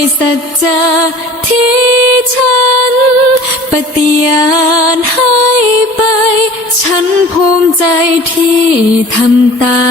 ยสัจจะที่ฉัน ปฏิญาณให้ไป ฉันภูมิใจที่ทำตา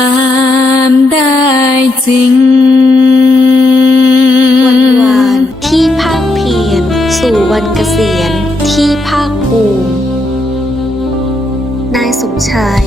มได้จริง วันวานที่ภาคเพียรสู่วันเกษียณที่ภาคภูมินายสมชาย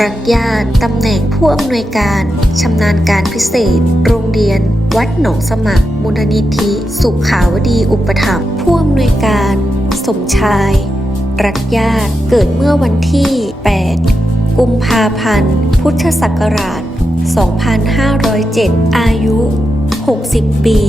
รักญาติตำแหน่งผู้อำนวยการชำนาญการพิเศษโรง เรียน วัดหนองสมัคร มูลนิธิ สุขาวดีอุปถัมภ์ผู้อำนวยการ สมชาย รักญาติเกิดเมื่อวันที่ 8 กุมภาพันธ์ พุทธศักราช 2507 อายุ 60 ปี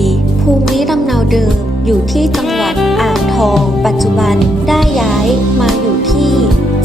ภูมิลำเนาเดิมอยู่ที่จังหวัดอ่างทอง ปัจจุบันได้ย้ายมาอยู่ที่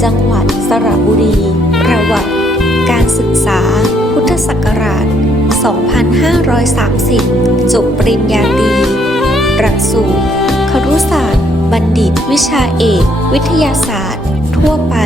จังหวัดสระบุรี ประวัติ การศึกษา พุทธศักราช 2530 จบปริญญาตรี หลักสูตร ครุศาสตร์ บัณฑิต วิชาเอก วิทยาศาสตร์ ทั่วไป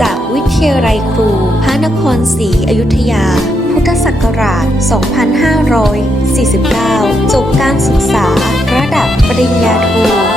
จากวิทยาลัยครู พระนครศรีอยุธยา พุทธศักราช 2549 จบการศึกษา ระดับปริญญาโท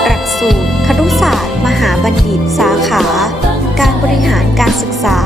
หลักสูตร ครุศาสตร์ มหาบัณฑิต สาขา การบริหารการศึกษา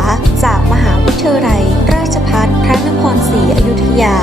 จากมหาวิทยาลัย ราชภัฏพระนครศรีอยุธยา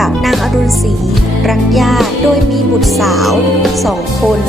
กับนางอรุณศรีรักญาติโดยมีบุตรสาวสองคน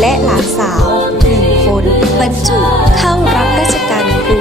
และหลานสาวหนึ่งคนบรรจุเข้ารับราชการครู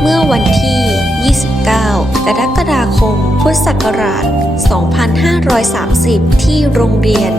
เมื่อวันที่ 29 กรกฎาคม พุทธศักราช 2530 ที่โรงเรียน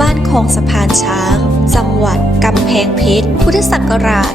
บ้านคลองสะพานช้าง จังหวัดกำแพงเพชร พุทธศักราช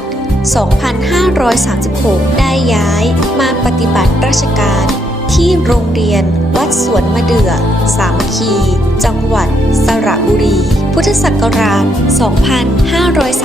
2536 ได้ย้ายมาปฏิบัติราชการ ที่โรงเรียน วัดสวนมะเดื่อสามคี จังหวัด สระบุรี พุทธศักราช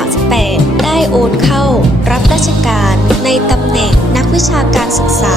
2538 ได้โอนเข้ารับราชการในตำแหน่งนักวิชาการศึกษา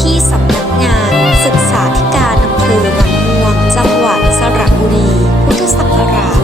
ที่สำนักงานศึกษาธิการอำเภอมันม่วง จังหวัด สระบุรี พุทธศักราช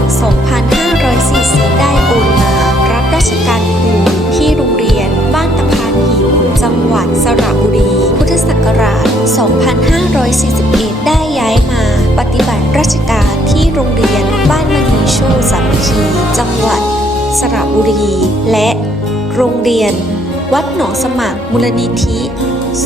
2540 ได้โอนมารับราชการ จังหวัดสระบุรี พุทธศักราช 2541 ได้ย้ายมาปฏิบัติราชการที่โรงเรียนบ้านมณีโชสามัคคี จังหวัด สระบุรี และโรงเรียน วัดหนองสมัครมูลนิธิ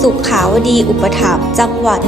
สุขาวดีอุปถัมภ์จังหวัด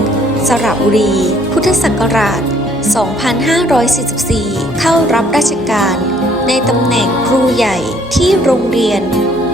สระบุรี พุทธศักราช 2544 เข้ารับราชการ ในตำแหน่งครูใหญ่ที่โรงเรียน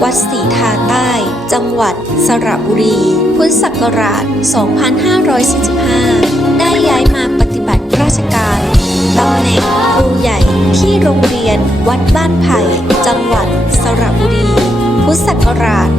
วัดศรีทาใต้ จังหวัดสระบุรี พุทธศักราช 2545 ได้ย้ายมาปฏิบัติราชการตำแหน่งครูใหญ่ที่โรงเรียนวัดบ้านไผ่ จังหวัดสระบุรี พุทธศักราช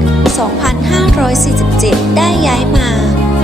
2547 ได้ย้ายมา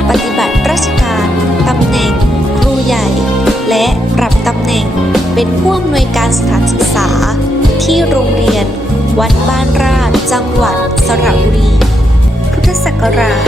ปฏิบัติราชการตำแหน่งครูใหญ่ และปรับตำแหน่งเป็นผู้อำนวยการสถานศึกษา ที่โรงเรียนวัดบ้านราช จังหวัดสระบุรี พุทธศักราช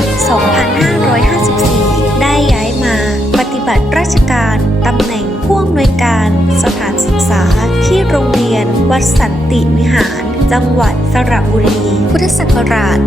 2554 ได้ย้ายมาปฏิบัติราชการตำแหน่งผู้อำนวยการสถานศึกษาที่โรงเรียนวัดสันติวิหาร จังหวัดสระบุรี พุทธศักราช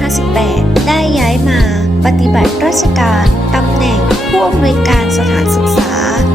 2558 ได้ย้ายมาปฏิบัติราชการตำแหน่งผู้อำนวยการสถานศึกษา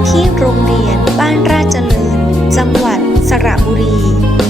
ที่โรงเรียนบ้านราชเจริญ จังหวัด สระบุรี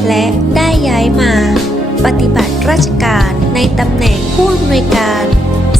และได้ย้ายมา ปฏิบัติราชการในตำแหน่งผู้อำนวยการ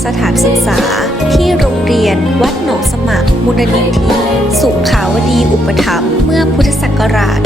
สถานศึกษาที่โรงเรียนวัดหนองสมัครมูลนิธิสุขาวดีอุปถัมภ์เมื่อพุทธศักราช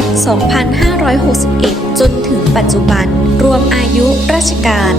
2561 จนถึงปัจจุบัน รวมอายุราชการ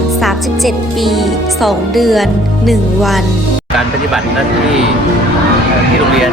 37 ปี 2 เดือน 1 วัน การปฏิบัติหน้าที่ที่โรงเรียน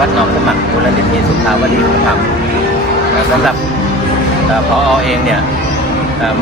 วัดหนองสมัครมูลนิธิสุขาวดีอุปถัมภ์ สำหรับเอ่อพอเองเนี่ย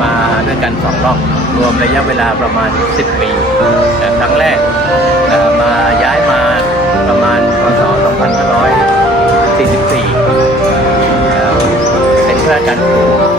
มาด้วยกันสองรอบรวมระยะเวลาประมาณ 10 ปีเอ่ครั้งแรกมาย้ายมาประมาณพศ2544เอ่อเป็นข้าราชการครูเอ่อ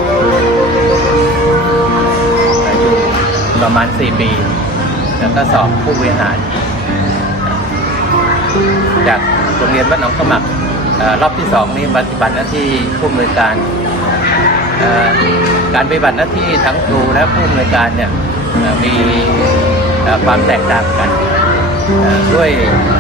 อยู่ประมาณ 4 ปี แล้วก็สอบผู้บริหาร จากโรงเรียนวัดหนองสมัค รอบที่สองนี่ปฏิบัติหน้าที่ผู้อำนวยการการปฏิบัติหน้าที่ทั้งครูและผู้อำนวยการเนี่ยมีความแตกต่างกันด้วย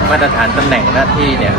มาตรฐานตำแหน่งหน้าที่เนี่ย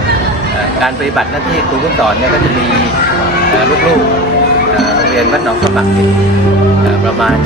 การปฏิบัติหน้าที่ครูผู้สอนเนี่ยก็จะมีลูกๆโรงเรียนวัดหนองสมัครประมาณ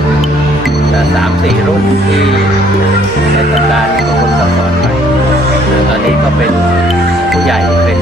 สามสี่รุ่นที่ได้ทำการอบรมสั่งสอนไปอ่อตอนนี้ก็เป็นผู้ใหญ่เป็น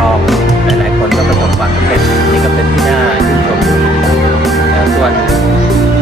ครองหลายๆ คนก็ประสบความสำเร็จนี่ก็เป็นที่น่าชื่นชมส่วน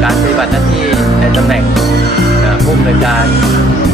การปฏิบัติหน้าที่ในตำแหน่งผู้อำนวยการ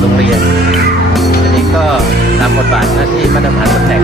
โรงเรียนอันนี้ก็ตามบทบาทหน้าที่มาตรฐานตำแหน่ง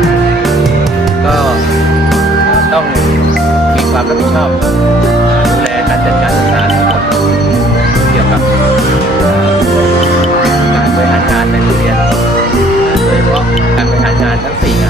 ก็ต้องมีความรับผิดชอบดูแลการจัดการศึกษาทั้งหมดเกี่ยวกับการบริหารงานในโรงเรียนโดยเฉพาะการบริหารงานทั้ง4งาน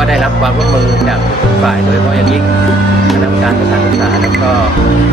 ก็ได้รับความร่วมมือจากฝ่ายโดยเฉพาะอย่างยิ่งคณะกรรมการสถานศึกษาแล้วก็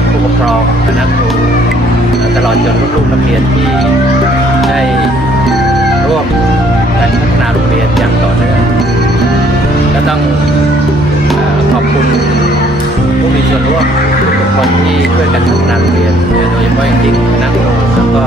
ผู้ปกครองคณะครูตลอดจนลูกนักเรียนที่ได้ร่วมกันพัฒนาโรงเรียนอย่างต่อเนื่องก็ต้องขอบคุณผู้มีส่วนร่วมทุกคนที่ช่วยกันพัฒนาโรงเรียนโดยเฉพาะอย่างยิ่งคณะครูแล้วก็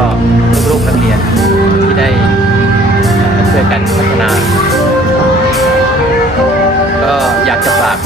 ลูกนักเรียนที่ได้ช่วยกันพัฒนา ก็อยากจะฝาก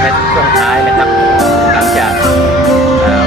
แค่ช่วงท้ายนะครับ หลังจาก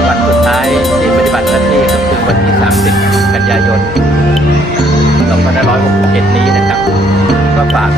วันสุดท้ายที่ปฏิบัติหน้าที่ก็คือวันที่ 30 กันยายน2567 นี้นะครับ ก็ฝาก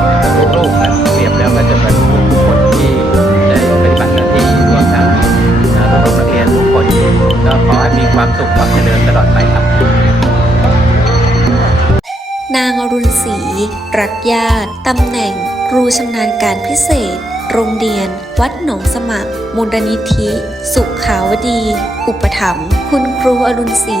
รักญาติตำแหน่ง ครูชำนาญการพิเศษ โรงเรียน วัดหนองสมัครมูลนิธิ สุขาวดี อุปถัมภ์คุณครูอรุณศรี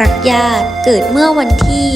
รักญาติเกิดเมื่อวันที่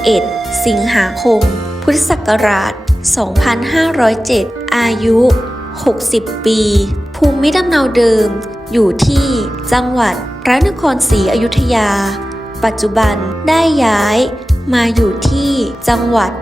11 สิงหาคม พุทธศักราช 2507 อายุ 60 ปี ภูมิลำเนาเดิม อยู่ที่จังหวัดพระนครศรีอยุธยา ปัจจุบันได้ย้ายมาอยู่ที่จังหวัด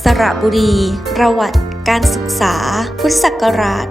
สระบุรี ประวัติ การศึกษา พุทธศักราช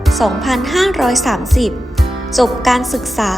2530 จบการศึกษา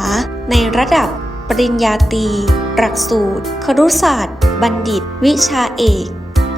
ในระดับปริญญาตรี หลักสูตร ครุศาสตร์ บัณฑิต วิชาเอก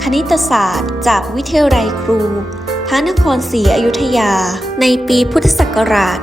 คณิตศาสตร์ จากวิทยาลัยครู พระนครศรีอยุธยา ในปีพุทธศักราช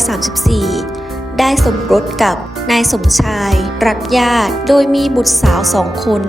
2534 ได้สมรสกับนายสมชาย รักญาติ โดยมีบุตรสาวสองคน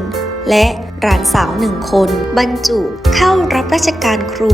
และ หลานสาวหนึ่งคน บรรจุเข้ารับราชการครู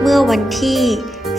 เมื่อวันที่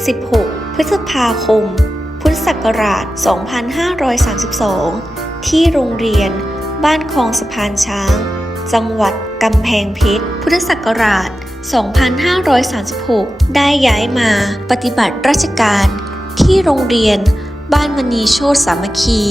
16 พฤษภาคม พุทธศักราช 2532 ที่โรงเรียนบ้านคลองสะพานช้าง จังหวัดกำแพงเพชร พุทธศักราช 2536 ได้ย้ายมาปฏิบัติราชการที่โรงเรียนบ้านมณีโชตสามัคคี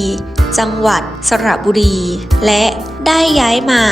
จังหวัดสระบุรี และได้ย้ายมา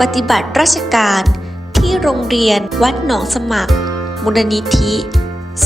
ปฏิบัติราชการที่โรงเรียนวัดหนองสมัคร มูลนิธิ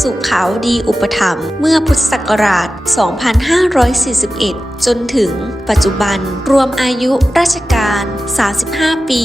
สุขาวดีอุปถัมภ์เมื่อพุทธศักราช 2541 จนถึงปัจจุบันรวมอายุราชการ 35 ปี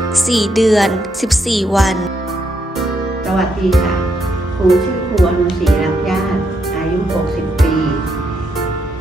4 เดือน 14 วัน สวัสดีค่ะ ครูชื่อครูอนุศรีรักญาติ อายุ 60 ปี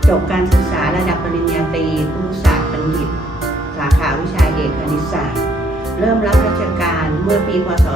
จบการศึกษาระดับปริญญาตรีครุศาสตร์บัณฑิต สาขาวิชา เอกคณิตศาสตร์ เริ่มรับราชการเมื่อปีพศ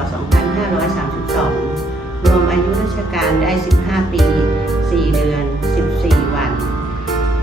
2532 รวมอายุราชการได้ 15 ปี 4 เดือน 14 วัน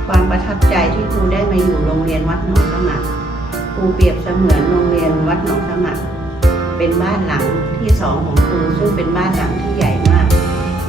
ความประทับใจที่ครูได้มาอยู่โรงเรียนวัดหนองสมัครครูเปรียบเสมือนโรงเรียนวัดหนองสมัคร เป็นบ้านหลังที่สองของครูซึ่งเป็นบ้านหลังที่ใหญ่มาก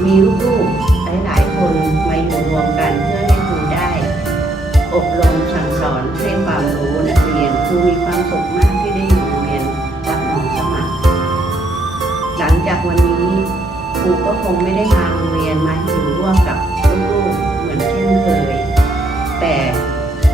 มีลูกๆหลายๆคนมาอยู่รวมกันเพื่อให้ครูได้ อบรมสั่งสอนให้ความรู้นักเรียน ครูมีความสุขมากที่ได้อยู่โรงเรียนวัดหนองสมัครหลังจากวันนี้ครูก็คงไม่ได้พาโรงเรียนมาอยู่ร่วมกับลูกๆเหมือนเช่นเคย แต่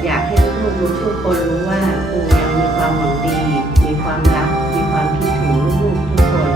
อยากให้ลูกๆทุกคนรู้ว่าครูยังมีความหวังดี มีความรัก มีความคิดถึงลูกๆทุกคน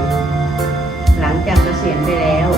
หลังจากเกษียณไปแล้ว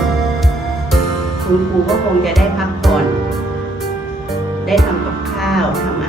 คุณครูก็คงจะได้พักผ่อน ได้ทำกับข้าวทำอา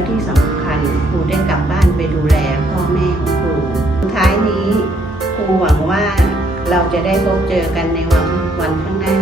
และที่สำคัญครูได้กลับบ้านไปดูแลพ่อแม่ของครูสุดท้ายนี้ครูหวังว่าเราจะได้พบเจอกันในวันวันข้างหน้า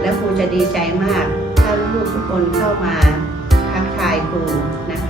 และครูจะดีใจมาก ถ้าลูกทุกคนเข้ามาทักทายครูนะคะ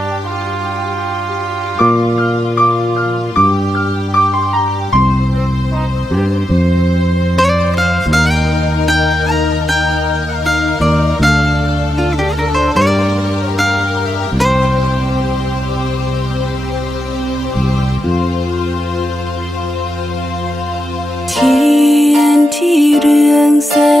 xe.